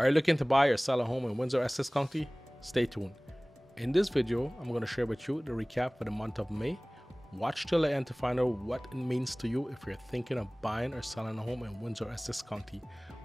Are you looking to buy or sell a home in Windsor, Essex County? Stay tuned. In this video, I'm going to share with you the recap for the month of May. Watch till the end to find out what it means to you if you're thinking of buying or selling a home in Windsor, Essex County.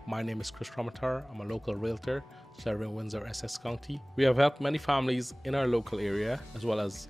My name is Kris Ramotar. I'm a local realtor serving Windsor, Essex County. We have helped many families in our local area as well as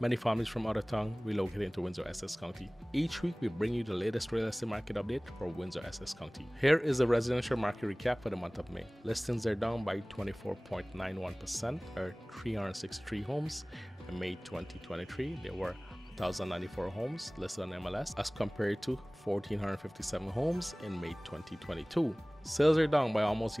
many families from out of town relocating into Windsor, Essex County. Each week, we bring you the latest real estate market update for Windsor, Essex County. Here is the residential market recap for the month of May. Listings are down by 24.91%, or 363 homes. In May 2023, there were 1,094 homes listed on MLS as compared to 1,457 homes in May 2022. Sales are down by almost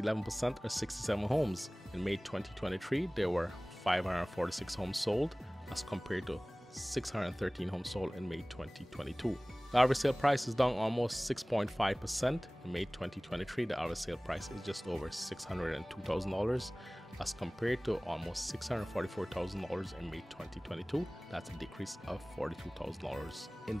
11% or 67 homes. In May 2023, there were 546 homes sold as compared to 613 homes sold in May 2022. The average sale price is down almost 6.5%. In May 2023, the average sale price is just over $602,000 as compared to almost $644,000 in May 2022. That's a decrease of $42,000 in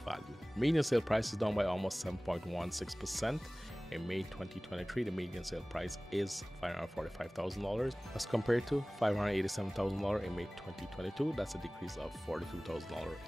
value. Median sale price is down by almost 7.16%. In May 2023, the median sale price is $545,000 as compared to $587,000 in May 2022. That's a decrease of $42,000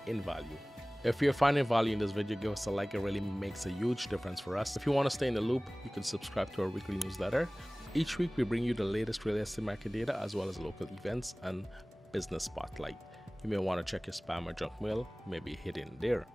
in value. If you're finding value in this video, give us a like. It really makes a huge difference for us. If you want to stay in the loop, you can subscribe to our weekly newsletter. Each week, we bring you the latest real estate market data as well as local events and business spotlight. You may want to check your spam or junk mail, maybe hidden there.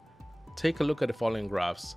Take a look at the following graphs.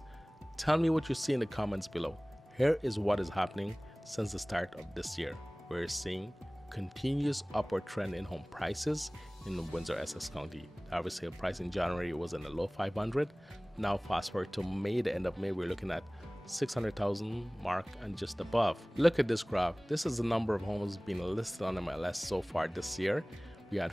Tell me what you see in the comments below. Here is what is happening since the start of this year. We're seeing continuous upward trend in home prices in Windsor, Essex County. The average sale price in January was in the low 500. Now fast forward to May, the end of May, we're looking at 600,000 mark and just above. Look at this graph. This is the number of homes being listed on MLS so far this year. We had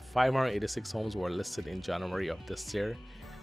586 homes were listed in January of this year.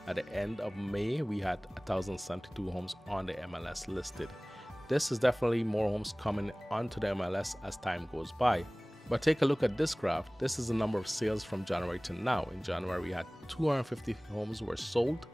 At the end of May, we had 1,072 homes on the MLS listed. This is definitely more homes coming onto the MLS as time goes by. But take a look at this graph. This is the number of sales from January to now. In January, we had 250 homes were sold.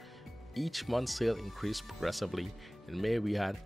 Each month sale increased progressively. In May, we had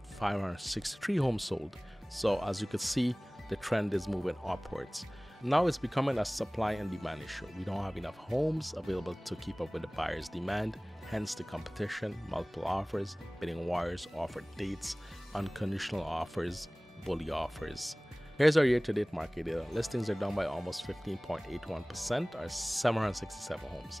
563 homes sold. So as you can see, the trend is moving upwards. Now it's becoming a supply and demand issue. We don't have enough homes available to keep up with the buyer's demand, hence the competition, multiple offers, bidding wars, offer dates, unconditional offers, bully offers. Here's our year-to-date market data. Listings are down by almost 15.81% or 767 homes.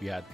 We had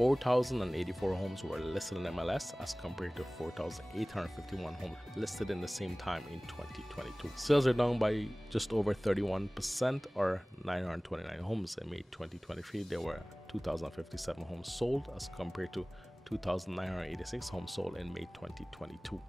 4,084 homes were listed in MLS as compared to 4,851 homes listed in the same time in 2022. Sales are down by just over 31% or 929 homes. In May 2023, there were 2,057 homes sold as compared to 2,986 homes sold in May 2022.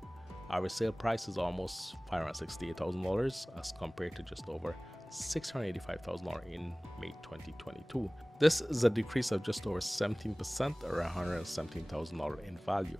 Our sale price is almost $568,000 as compared to just over $685,000 in May 2022. This is a decrease of just over 17% or $117,000 in value.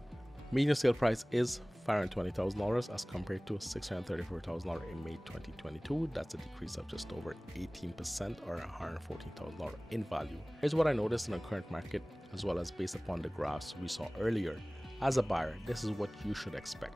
Median sale price is $520,000 as compared to $634,000 in May 2022. That's a decrease of just over 18% or $114,000 in value. Here's what I noticed in the current market as well as based upon the graphs we saw earlier. As a buyer, this is what you should expect.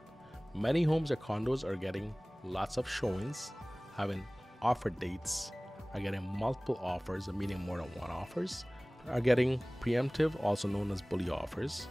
Many homes or condos are getting lots of showings, having offer dates, are getting multiple offers, meaning more than one offers, are getting preemptive, also known as bully offers,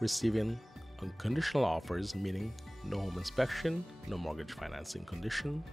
receiving unconditional offers, meaning no home inspection, no mortgage financing condition,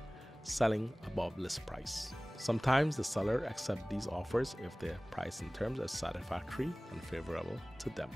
selling above list price. Sometimes the seller accepts these offers if the price and terms are satisfactory and favorable to them.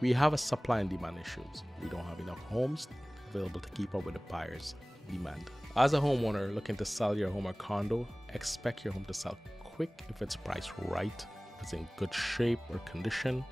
We have a supply and demand issues. We don't have enough homes available to keep up with the buyer's demand. As a homeowner looking to sell your home or condo, expect your home to sell quick if it's priced right, if it's in good shape or condition,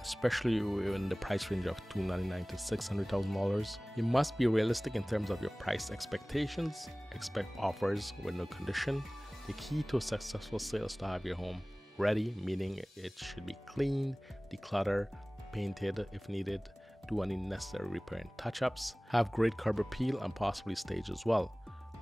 especially in the price range of 299 to $600,000. You must be realistic in terms of your price expectations. Expect offers with no condition. The key to a successful sale is to have your home ready, meaning it should be cleaned, decluttered, painted if needed, do any necessary repair and touch-ups, have great curb appeal and possibly stage as well.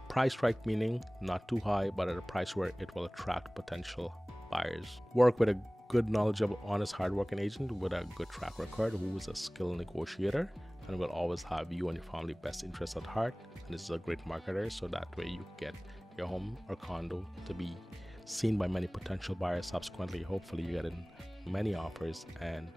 Price right meaning not too high but at a price where it will attract potential buyers. Work with a good knowledgeable honest hardworking agent with a good track record who is a skilled negotiator and will always have you and your family best interests at heart. And this is a great marketer, so that way you get your home or condo to be seen by many potential buyers. Subsequently, hopefully, you get in many offers and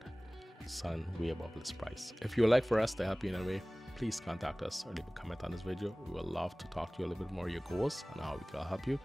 selling way above this price. If you would like for us to help you in a way, please contact us or leave a comment on this video. We would love to talk to you a little bit more your goals and how we can help you.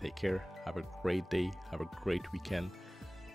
Take care. Have a great day. Have a great weekend.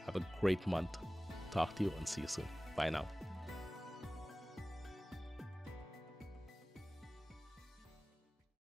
Have a great month. Talk to you and see you soon. Bye now.